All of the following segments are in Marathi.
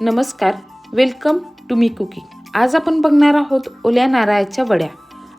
नमस्कार वेलकम टू मी कुकिंग आज आपण बघणार आहोत ओल्या नारळाच्या वड्या.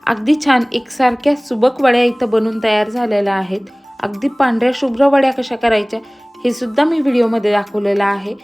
अगदी छान एकसारख्या सुबक वड्या इथं बनून तयार झालेल्या आहेत. अगदी पांढऱ्या शुभ्र वड्या कशा करायच्या हे सुद्धा मी व्हिडिओमध्ये दाखवलेलं आहे.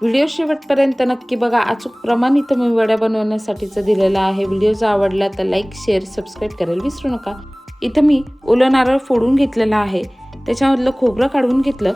व्हिडिओ शेवटपर्यंत नक्की बघा. अचूक प्रमाण इथं मी वड्या बनवण्यासाठीचं दिलेलं आहे. व्हिडिओ जर आवडला तर लाईक शेअर सबस्क्राईब करायला विसरू नका. इथं मी ओलं नारळ फोडून घेतलेलं आहे. त्याच्यामधलं खोबरं काढून घेतलं.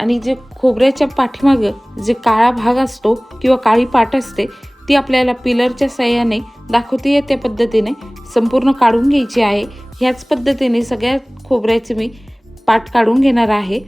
आणि जे खोबऱ्याच्या पाठीमागं जे काळा भाग असतो किंवा काळी पाट असते ती आपल्याला पिलरच्या साह्याने दाखवते येत्या पद्धतीने संपूर्ण काढून घ्यायची आहे. ह्याच पद्धतीने सगळ्या खोबऱ्याचे मी पाट काढून घेणार आहे.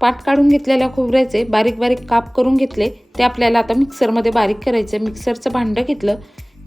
पाट काढून घेतलेल्या खोबऱ्याचे बारीक बारीक काप करून घेतले ते आपल्याला आता मिक्सरमध्ये बारीक करायचे. मिक्सरचं भांडं घेतलं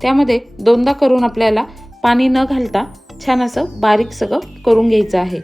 त्यामध्ये दोनदा करून आपल्याला पाणी न घालता छान असं बारीक सगळं करून घ्यायचं आहे.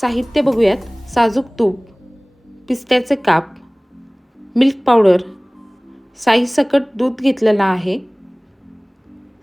साहित्य बघूयात. साजूक तूप. पिस्त्याचे काप मिल्क पावडर साईसकट दूध घेतलेलं आहे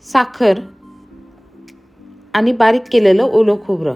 साखर आणि बारीक केलेलं ओलं खोबरं.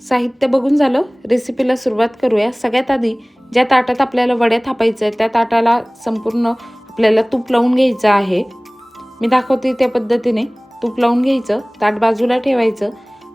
साहित्य बघून झालं? रेसिपीला सुरुवात करूया. सगळ्यात आधी ज्या ताटात आपल्याला वड्या थापायचं आहे त्या ताटाला संपूर्ण आपल्याला तूप लावून घ्यायचं आहे. मी दाखवते त्या पद्धतीने. तूप लावून घ्यायचं ताट बाजूला ठेवायचं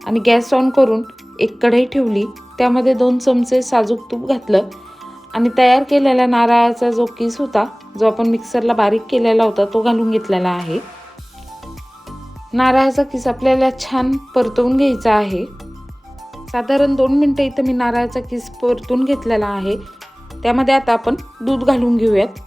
आणि गॅस ऑन करून एक कढई ठेवली. त्यामध्ये दोन चमचे साजूक तूप घातलं. आणि तयार केलेला नारळाचा जो किस होता जो आपण मिक्सरला बारीक केलेला होता तो घालून घेतलेला आहे. नारळाचा किस आपल्याला छान परतवून घ्यायचा आहे. साधारण दोन मिनटं इथं मी नारळाचा किस परतून घेतलेला आहे. त्यामध्ये आता आपण दूध घालून घेऊयात.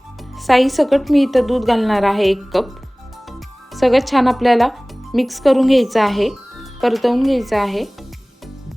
साई सकट मी इथं दूध घालणार आहे एक कप. सगळं छान आपल्याला मिक्स करून घ्यायचं आहे परतवून घ्यायचं आहे.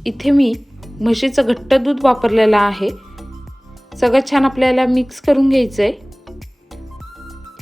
इथे मी म्हशीचं घट्ट दूध वापरलेलं आहे. सगळं छान आपल्याला मिक्स करून घ्यायचं आहे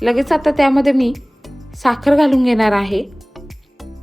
लगेच आता त्यामध्ये मी साखर घालून घेणार आहे.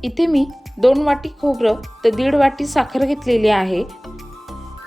इथे मी दोन वाटी खोबरं तर दीड वाटी साखर घेतलेली आहे.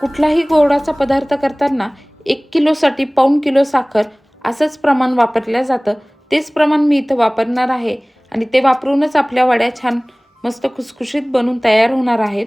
कुठलाही गोडाचा पदार्थ करताना एक किलोसाठी पाऊण किलो साखर असंच प्रमाण वापरलं जातं. तेच प्रमाण मी इथं वापरणार आहे आणि ते वापरूनच आपल्या वड्या छान मस्त खुसखुशीत बनून तयार होणार आहेत.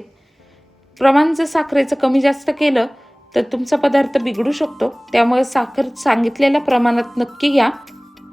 प्रमाण जर साखरेचं कमी जास्त केलं तर तुमचा पदार्थ बिघडू शकतो. त्यामुळे साखर सांगितलेल्या प्रमाणात नक्की घ्या.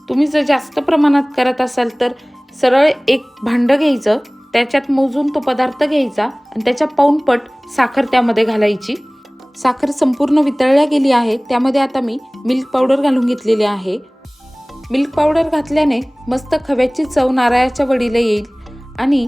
तुम्ही जर जास्त प्रमाणात करत असाल तर सरळ एक भांडं घ्यायचं त्याच्यात मोजून तो पदार्थ घ्यायचा आणि त्याच्या पाऊणपट साखर त्यामध्ये घालायची. साखर संपूर्ण वितळल्या गेली आहे त्यामध्ये आता मी मिल्क पावडर घालून घेतलेली आहे. मिल्क पावडर घातल्याने मस्त खव्याची चव नारळाच्या वडीला येईल आणि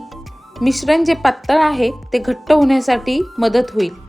मिश्रण जे पातळ आहे ते घट्ट होण्यासाठी मदत होईल.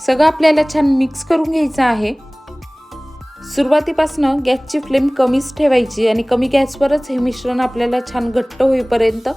सगळं आपल्याला छान मिक्स करून घ्यायचं आहे. सुरुवातीपासनं गॅसची फ्लेम कमीच ठेवायची आणि कमी गॅसवरच हे मिश्रण आपल्याला छान घट्ट होईपर्यंत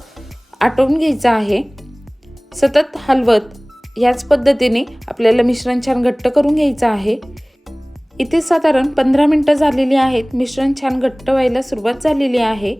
आटवून घ्यायचं आहे. सतत हलवत ह्याच पद्धतीने आपल्याला मिश्रण छान घट्ट करून घ्यायचं आहे. इथे साधारण पंधरा मिनटं झालेली आहेत. मिश्रण छान घट्ट व्हायला सुरुवात झालेली आहे.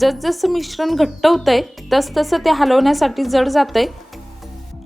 जसजसं मिश्रण घट्ट होतंय तसतसं ते हलवण्यासाठी जड जातंय.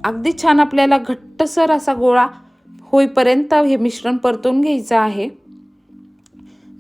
अगदी छान आपल्याला घट्टसर असा गोळा होईपर्यंत हे मिश्रण परतून घ्यायचं आहे.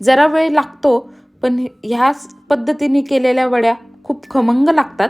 जरा वेळ लागतो पण ह्याच पद्धतीने केलेल्या वड्या खूप खमंग लागतात.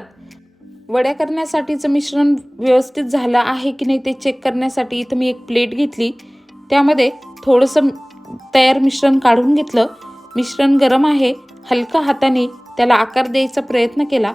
वड्या करण्यासाठीचं मिश्रण व्यवस्थित झालं आहे की नाही ते चेक करण्यासाठी इथं मी एक प्लेट घेतली. त्यामध्ये थोडंसं तयार मिश्रण काढून घेतलं. मिश्रण गरम आहे. हलका हाताने त्याला आकार द्यायचा प्रयत्न केला.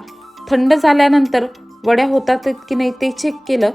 थंड झाल्यानंतर वड्या होतात की नाही ते चेक केलं.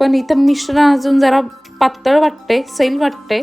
पण इथं मिश्रण अजून जरा पातळ वाटते सैल वाटते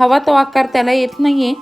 हवा तो आकार त्याला येत नाही आहे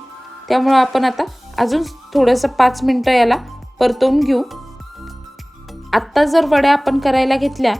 त्यामुळं आपण आता अजून थोडंसं पाच मिनटं याला परतवून घेऊ. आत्ता जर वड्या आपण करायला घेतल्या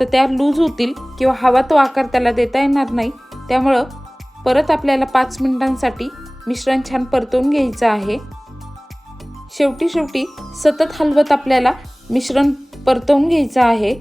तर त्या लूज होतील किंवा हवा तो आकार त्याला देता येणार नाही. त्यामुळं परत आपल्याला पाच मिनिटांसाठी मिश्रण छान परतवून घ्यायचं आहे. शेवटी शेवटी सतत हलवत आपल्याला मिश्रण परतवून घ्यायचं आहे.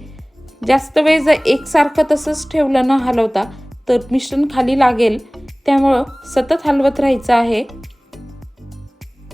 जास्त वेळ जर एकसारखं तसंच ठेवलं न हलवता तर मिश्रण खाली लागेल. त्यामुळं सतत हलवत राहायचं आहे.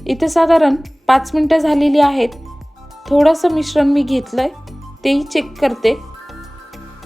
इथे साधारण पाच मिनटं झालेली आहेत. थोडंसं मिश्रण मी घेतलं आहे तेही चेक करते.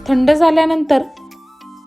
थंड झाल्यानंतर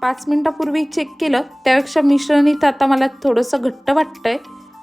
पाच मिनटापूर्वी चेक केलं त्यापेक्षा मिश्रण इथं आता मला थोडंसं घट्ट वाटतं आहे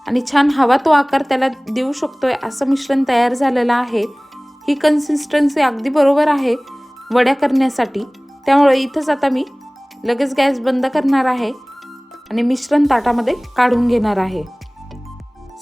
आणि छान हवा तो आकार त्याला देऊ शकतो आहे असं मिश्रण तयार झालेलं आहे. ही कन्सिस्टन्सी अगदी बरोबर आहे वड्या करण्यासाठी. त्यामुळे इथंच आता मी लगेच गॅस बंद करणार आहे आणि मिश्रण ताटामध्ये काढून घेणार आहे.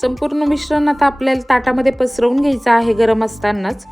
संपूर्ण मिश्रण आता आपल्याला ताटामध्ये पसरवून घ्यायचं आहे गरम असतानाच.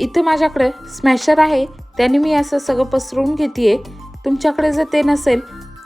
इथं माझ्याकडे स्मॅशर आहे त्याने मी असं सगळं पसरवून घेते तुमच्याकडे जर ते नसेल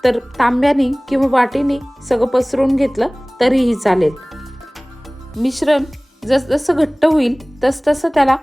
तर तांब्याने किंवा वाटीने सगळं पसरवून घेतलं तरीही चालेल. मिश्रण जसजसं घट्ट होईल तसतसं त्याला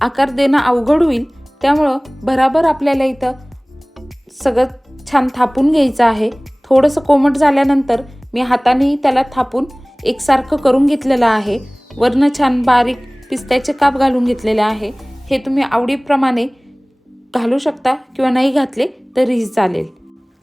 आकार देणं अवघड होईल. त्यामुळं बराबर आपल्याला इथं सगळं छान थापून घ्यायचं आहे. थोडंसं कोमट झाल्यानंतर मी हातानेही त्याला थापून एकसारखं करून घेतलेलं आहे. वरनं छान बारीक पिस्त्याचे काप घालून घेतलेले आहे. हे तुम्ही आवडीप्रमाणे घालू शकता किंवा नाही घातले तरीही चालेल.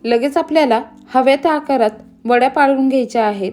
लगेच आपल्याला हव्या त्या आकारात वड्या पाळून घ्यायच्या आहेत.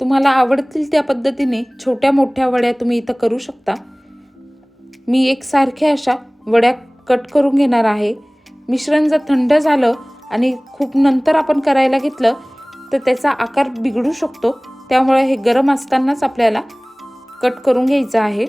तुम्हाला आवडतील त्या पद्धतीने छोट्या मोठ्या वड्या तुम्ही इथं करू शकता. मी एक सारख्या अशा वड्या कट करून घेणार आहे. मिश्रण जर थंड झालं आणि खूप नंतर आपण करायला घेतलं तर त्याचा आकार बिघडू शकतो. त्यामुळे हे गरम असतानाच आपल्याला कट करून घ्यायचं आहे.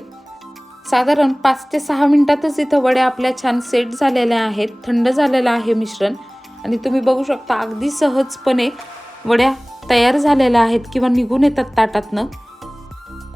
साधारण पाच ते सहा मिनटातच इथं वड्या आपल्या छान सेट झालेल्या आहेत. थंड झालेलं आहे मिश्रण. आणि तुम्ही बघू शकता अगदी सहजपणे वड्या तयार झालेल्या आहेत किंवा निघून येतात ताटातनं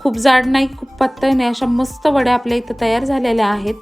खूप जाड नाही खूप पातळ नाही अशा मस्त वड्या आपल्या इथं तयार झालेल्या आहेत.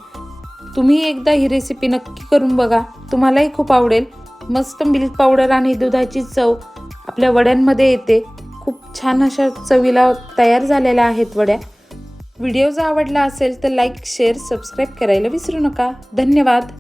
तुम्ही एकदा ही रेसिपी नक्की करून बघा. तुम्हालाही खूप आवडेल. मस्त मिल्क पावडर आणि दुधाची चव आपल्या वड्यांमध्ये येते. खूप छान अशा चवीला तयार झालेल्या आहेत वड्या. व्हिडिओ जर आवडला असेल तर लाईक शेअर सबस्क्राईब करायला विसरू नका. धन्यवाद.